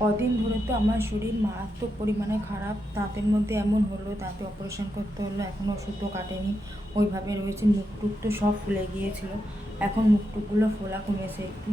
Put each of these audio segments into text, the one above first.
কদিন ধরে তো আমার শরীর মারাত্মক পরিমাণে খারাপ। দাঁতের মধ্যে এমন হলো দাঁতে অপারেশন করতে হলো এখনও ওষুধও কাটেনি। ওইভাবে রয়েছে মুখ টুক তো সব ফুলে গিয়েছিল। এখন মুখ টুকগুলো ফোলা কমেছে একটু।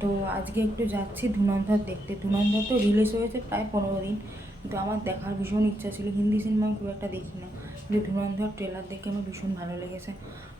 তো আজকে একটু যাচ্ছি ধুনন্ধর দেখতে। ধুনন্ধর তো রিলিজ হয়েছে প্রায় পনেরো দিন। কিন্তু আমার দেখার ভীষণ ইচ্ছা ছিল হিন্দি সিনেমা খুব একটা দেখি না। কিন্তু ধুরন্ধর ট্রেলার দেখে আমার ভীষণ ভালো লেগেছে।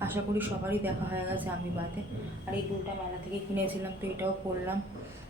আশা করি সবারই দেখা হয়ে গেছে আমি বাদে আর এই দুলটা মেলা থেকে কিনেছিলাম তো এটাও পরলাম। আহ,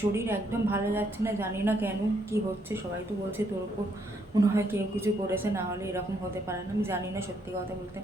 শরীর একদম ভালো যাচ্ছে না, জানি না কেন, কি হচ্ছে, সবাই তো বলছে তোর উপর মনে হয় কেউ কিছু করেছে, না হলে এরকম হতে পারে না, আমি জানি না সত্যি কথা বলতে,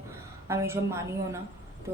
আমি এসব মানিও না, তো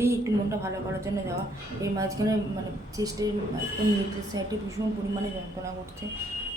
এই একটু মনটা ভালো করার জন্য যাওয়া, এই মাঝখানে মানে চেস্টের একদম নিচের সাইডে ভীষণ পরিমাণে যন্ত্রণা করছে,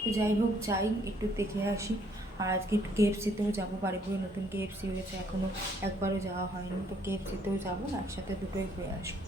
তো যাই হোক, যাই, একটু দেখে আসি, আর আজকে একটু কেএফসিতেও যাব বাড়িপুরে নতুন কেএফসি হয়েছে এখনও একবারও যাওয়া হয়নি, তো কেএফসিতেও যাব, একসাথে দুটোই ঘুরে আসব।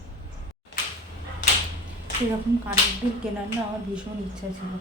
এরকম কানের দুল কেনার না আমার ভীষণ ইচ্ছা ছিল।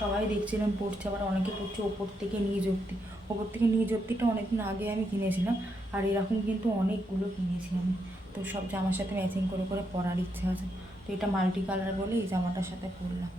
সবাই দেখছিলাম পড়ছে, আবার অনেকে পড়ছে ওপর থেকে নিজ অব্দি ওপর থেকে নিজ অব্দিটা অনেকদিন আগে আমি কিনেছিলাম, আর এরকম কিন্তু অনেকগুলো কিনেছি আমি। তো সব জামার সাথে ম্যাচিং করে করে পরার ইচ্ছা আছে। তো এটা মাল্টি কালার বলে এই জামাটার সাথে পরলাম।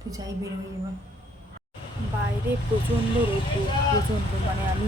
তো যাই বেরোই এবার। বাইরে প্রচণ্ড রোদ্দুর প্রচণ্ড। মানে আমি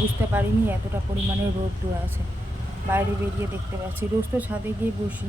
বুঝতে পারিনি এতটা পরিমাণে রোদ্দুর আছে। বাইরে বেরিয়ে দেখতে পাচ্ছি। রোজ তো ছাদে গিয়ে বসি।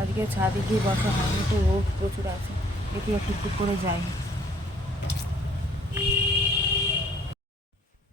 আজকে ছাদে গিয়ে বসা হয়নি তো, রোদ প্রচুর আছে। দেখি একটু একটু করে যাই।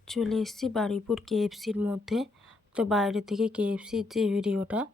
চলে এসেছি বারুইপুর কেএফসির মধ্যে। তো বাইরে থেকে কেএফসির যে ভিডিওটা,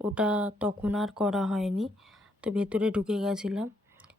ওটা তখন আর করা হয়নি। তো ভেতরে ঢুকে গেছিলাম।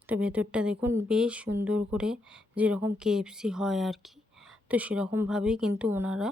তো ভেতরটা দেখুন, বেশ সুন্দর করে যেরকম কেএফসি হয় আর কি, তো সেরকমভাবেই কিন্তু ওনারা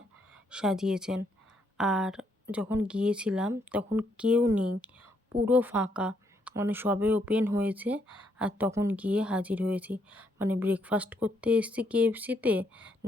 সাজিয়েছেন। আর যখন গিয়েছিলাম, তখন কেউ নেই। পুরো ফাঁকা। মানে সবে ওপেন হয়েছে আর তখন গিয়ে হাজির হয়েছি। মানে ব্রেকফাস্ট করতে এসেছি কেএফসিতে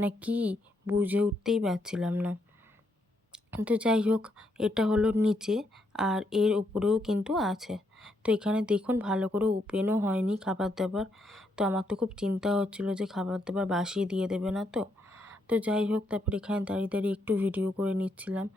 না কি? বুঝে উঠতেই পারছিলাম না। তো যাই হোক, এটা হলো নিচে আর এর উপরেও কিন্তু আছে। তো এখানে দেখুন ভালো করে ওপেনও হয়নি খাবার দাবার। তো আমার তো খুব চিন্তা হচ্ছিল যে খাবার দাবার বাসিয়ে দিয়ে দেবে না তো। তো যাই হোক, তারপর এখানে দাঁড়িয়ে দাঁড়িয়ে একটু ভিডিও করে নিচ্ছিলাম।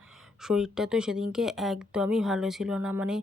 শরীরটা তো সেদিনকে একদমই ভালো ছিল না। মানে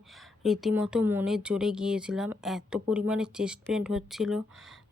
রীতিমতো মনের জোরে গিয়েছিলাম। এত পরিমাণে চেস্ট পেন হচ্ছিল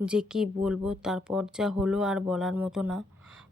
যে কি বলব, তারপর যা হলো আর বলার মতো না।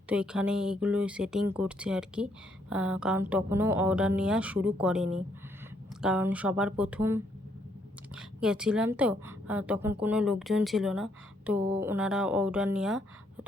তো এখানে এগুলো সেটিং করছে আর কি। কারণ তখনও অর্ডার নেওয়া শুরু করেনি। কারণ সবার প্রথম গেছিলাম তো তখন কোনো লোকজন ছিল না। তো ওনারা অর্ডার নেওয়া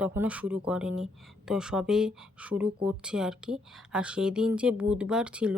তখনও শুরু করেনি। তো সবে শুরু করছে আর কি। আর সেই দিন যে বুধবার ছিল,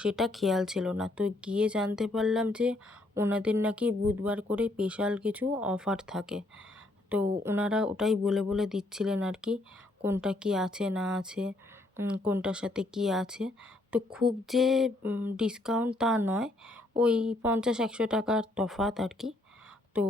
সেটা খেয়াল ছিল না। তো গিয়ে জানতে পারলাম যে ওনাদের নাকি বুধবার করে স্পেশাল কিছু অফার থাকে। তো ওনারা ওটাই বলে বলে দিচ্ছিলেন আর কি, কোনটা কি আছে, না আছে কোনটার সাথে কি আছে। তো খুব যে ডিসকাউন্ট তা নয় ওই পঞ্চাশ, একশো টাকার তফাৎ আর কি। তো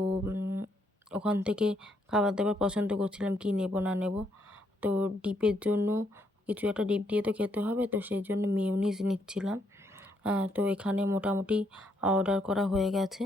ওখান থেকে খাবার দাবার পছন্দ করছিলাম কি নেব, না নেব। তো ডিপের জন্য কিছু একটা ডিপ দিয়ে তো খেতে হবে, তো সেই জন্য মিউনিস নিচ্ছিলাম। তো এখানে মোটামুটি অর্ডার করা হয়ে গেছে।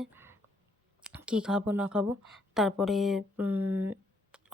কি খাব, না খাব, তারপরে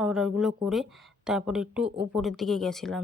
অর্ডারগুলো করে তারপরে একটু উপরের দিকে গেছিলাম।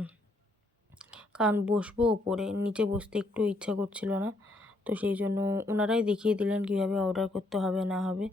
কারণ বসবো ওপরে নিচে বসতে একটু ইচ্ছা করছিল না। তো সেই জন্য ওনারাই দেখিয়ে দিলেন কীভাবে অর্ডার করতে হবে, না হবে।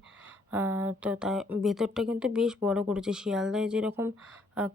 তো তাই ভেতরটা কিন্তু বেশ বড় করেছে। শিয়ালদায় যেরকম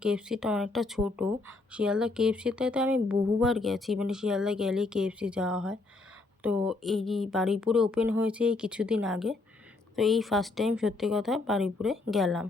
কেএফসিটা অনেকটা ছোট, শিয়ালদা কেএফসিতে তো আমি বহুবার গেছি। মানে শিয়ালদা গেলেই কেএফসি যাওয়া হয়। তো এই বারুইপুরে ওপেন হয়েছে এই কিছুদিন আগে, তো এই ফার্স্ট টাইম সত্যি কথা বারুইপুরে গেলাম।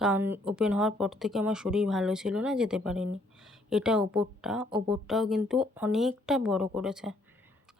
কারণ ওপেন হওয়ার পর থেকে আমার শরীর ভালো ছিল না, যেতে পারিনি। এটা ওপরটা, ওপরটাও কিন্তু অনেকটা বড় করেছে।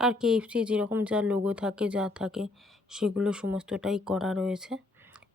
আর কেএফসি যেরকম যা লোগো থাকে, যা থাকে, সেগুলো সমস্তটাই করা রয়েছে।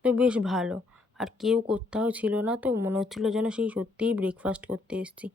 তো বেশ ভালো। আর কেউ কোথাও ছিল না তো মনে হচ্ছিল যেন সেই সত্যিই ব্রেকফাস্ট করতে এসেছি।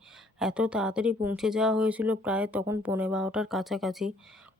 এত তাড়াতাড়ি পৌঁছে যাওয়া হয়েছিল প্রায় তখন পৌনে বারোটার কাছাকাছি।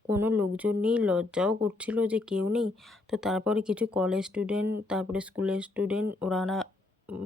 কোনো লোকজন নেই, লজ্জাও করছিল যে কেউ নেই। তো তারপরে কিছু কলেজ স্টুডেন্ট তারপরে স্কুলের স্টুডেন্ট ওরা না,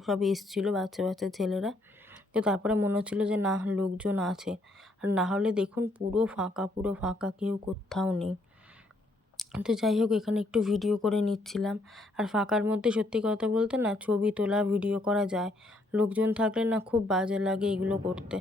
সব এসেছিল বাচ্চা বাচ্চা ছেলেরা। তো তারপরে মনে হচ্ছিল যে না, লোকজন আছে। আর না হলে দেখুন পুরো ফাঁকা পুরো ফাঁকা কেউ কোথাও নেই। তো যাই হোক, এখানে একটু ভিডিও করে নিচ্ছিলাম। আর ফাঁকার মধ্যে সত্যি কথা বলতে না, ছবি তোলা ভিডিও করা যায়। লোকজন থাকলে না খুব বাজে লাগে এগুলো করতে।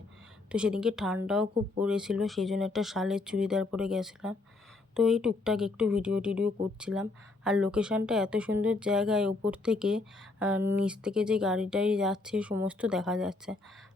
তো সেদিনকে ঠান্ডাও খুব পড়েছিল সেই জন্য একটা শালের চুড়িদার পরে গেছিলাম। তো এই টুকটাক একটু ভিডিও টিডিও করছিলাম। আর লোকেশানটা এত সুন্দর জায়গায় উপর থেকে নিচ থেকে যে গাড়ি টাড়ি যাচ্ছে, সমস্ত দেখা যাচ্ছে।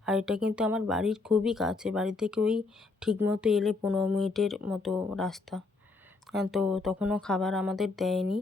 আর এটা কিন্তু আমার বাড়ির খুবই কাছে। বাড়ি থেকে ওই ঠিক মতো এলে পনেরো মিনিটের মতো রাস্তা। তো তখনও খাবার আমাদের দেয়নি।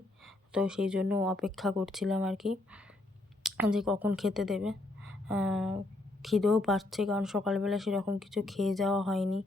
তো সেই জন্য অপেক্ষা করছিলাম আর কি, যে কখন খেতে দেবে। খিদেও পাচ্ছে কারণ সকালবেলা সেরকম কিছু খেয়ে যাওয়া হয়নি।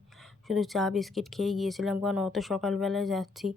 শুধু চা, বিস্কিট খেয়ে গিয়েছিলাম কারণ অত সকালবেলায় যাচ্ছি।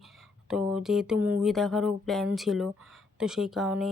তো যেহেতু মুভি দেখারও প্ল্যান ছিল, তো সেই কারণে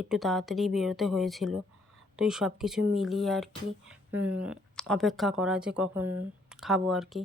একটু তাড়াতাড়ি বেরোতে হয়েছিল। তো এই সব কিছু মিলিয়ে আর কি অপেক্ষা করা যে কখন খাব আর কি।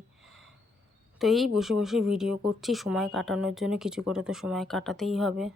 তো এই বসে বসে ভিডিও করছি, সময় কাটানোর জন্য কিছু করে তো সময় কাটাতেই হবে।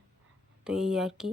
তো এই আর কি।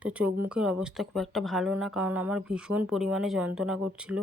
তো চোখ মুখের অবস্থা খুব একটা ভালো না, কারণ আমার ভীষণ পরিমাণে যন্ত্রণা করছিল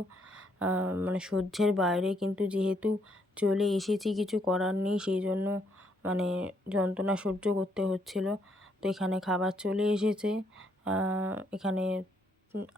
মানে সহ্যের বাইরে। কিন্তু যেহেতু চলে এসেছি, কিছু করার নেই, সেই জন্য মানে যন্ত্রণা সহ্য করতে হচ্ছিল। তো এখানে খাবার চলে এসেছে এখানে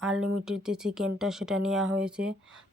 আনলিমিটেড যে চিকেনটা সেটা নেওয়া হয়েছে।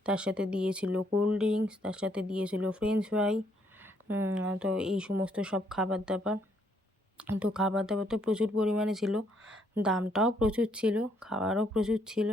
তার সাথে দিয়েছিল কোল্ড ড্রিঙ্কস, তার সাথে দিয়েছিল ফ্রেঞ্চ ফ্রাই তো এই সমস্ত সব খাবার দাবার। তো খাবার দাবার তো প্রচুর পরিমাণে ছিল, দামটাও প্রচুর ছিল, খাবারও প্রচুর ছিল।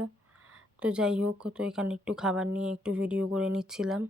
তো যাই হোক, তো এখানে একটু খাবার নিয়ে একটু ভিডিও করে নিচ্ছিলাম।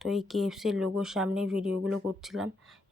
তো এই কেএফসির লোগোর সামনে ভিডিওগুলো করছিলাম।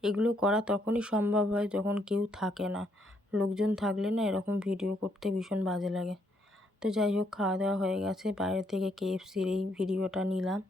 এগুলো করা তখনই সম্ভব হয় যখন কেউ থাকে না। লোকজন থাকলে না এরকম ভিডিও করতে ভীষণ বাজে লাগে। তো যাই হোক, খাওয়া দাওয়া হয়ে গেছে। বাইরে থেকে কেএফসির এই ভিডিওটা নিলাম।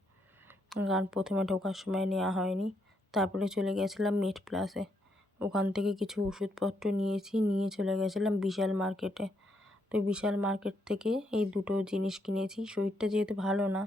কারণ প্রথমে ঢোকার সময় নেওয়া হয়নি। তারপরে চলে গেছিলাম মেট প্লাসে ওখান থেকে কিছু ওষুধপত্র নিয়েছি, নিয়ে চলে গেছিলাম বিশাল মার্কেটে। তো বিশাল মার্কেট থেকে এই দুটো জিনিস কিনেছি। শরীরটা যেহেতু ভালো না,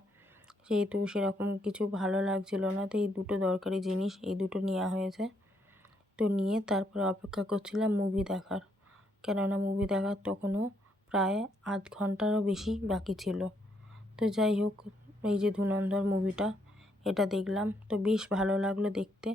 সেহেতু সেরকম কিছু ভালো লাগছিল না। তো এই দুটো দরকারি জিনিস, এই দুটো নেওয়া হয়েছে। তো নিয়ে তারপরে অপেক্ষা করছিলাম মুভি দেখার। কেননা মুভি দেখার তখনও প্রায় আধ ঘন্টারও বেশি বাকি ছিল। তো যাই হোক, এই যে ধুনন্দর মুভিটা, এটা দেখলাম। তো বেশ ভালো লাগল দেখতে।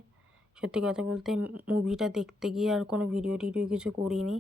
সত্যি কথা বলতে, মুভিটা দেখতে গিয়ে আর কোনো ভিডিও টিডিও কিছু করিনি।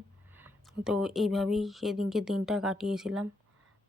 তো এইভাবেই সেদিনকে দিনটা কাটিয়েছিলাম।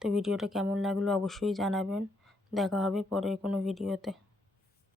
তো ভিডিওটা কেমন লাগল অবশ্যই জানাবেন। দেখা হবে পরের কোনো ভিডিওতে।